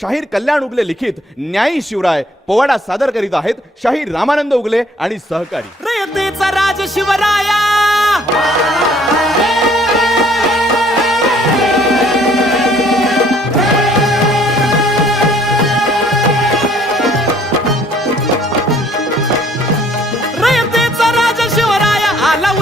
शाहीर कल्याण उगले लिखित न्यायी शिवराय पोवाडा सादर करीत आहेत शाहीर रामानंद उगले आणि सहकारी. रयतेचा राज शिवराया. राज शिवराया आला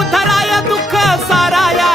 दुःख साराया.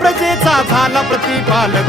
प्रजेचा झाला प्रतिपालक.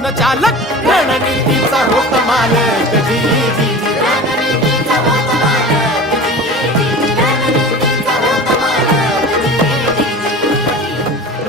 कृष्ण चालक रणनीतीचा होत मालक जी, जी, जी.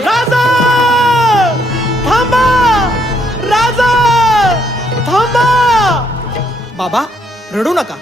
राजा थांबा. राजा थांबा. बाबा रडू नका.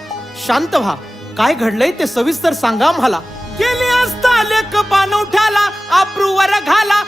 शांत व्हा. काय घडलंय ते सविस्तर सांगा मला गेले असता लेख पानवठ्याला अप्रूवर घाला.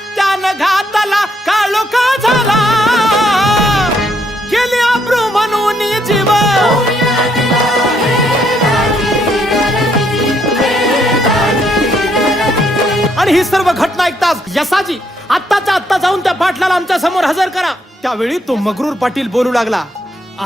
ही सर्व घटना ऐकताच यसाजी आत्ताच्या आत्ता जाऊन त्या पाटलाला आमच्यासमोर हजर करा. त्यावेळी तो मगरूर पाटील बोलू लागला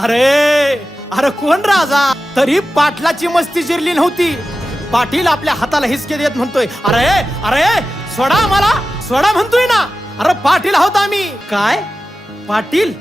अरे अरे कोण राजा? तरी पाटलाची मस्ती जिरली नव्हती. पाटील आपल्या हाताला हिसके देत म्हणतोय अरे अरे सोडा मला सोडा म्हणतोय ना. अरे पाटील आहोत आम्ही. काय? पाटील?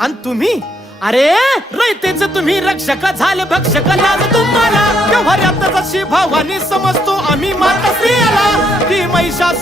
आणि तुम्ही? अरे रयतेच तुम्ही रक्षक झाले भक्षक लाज तुम्हाला व्यवहारात जशी भावानी समजतो.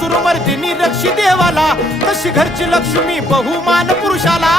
महिषासुर मर्दिनी रक्षी देवाला तशी घरची लक्ष्मी बहुमान पुरुषाला.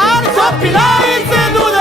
दूध.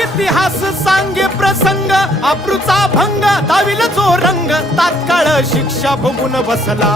इतिहास सांगे प्रसंग अप्रूचा भंग दाविल जो रंग तात्काळ शिक्षा भोगून बसला.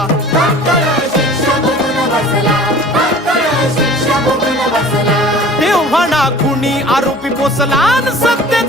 तेव्हा ना कुणी आरोपी पोचला अन सत्य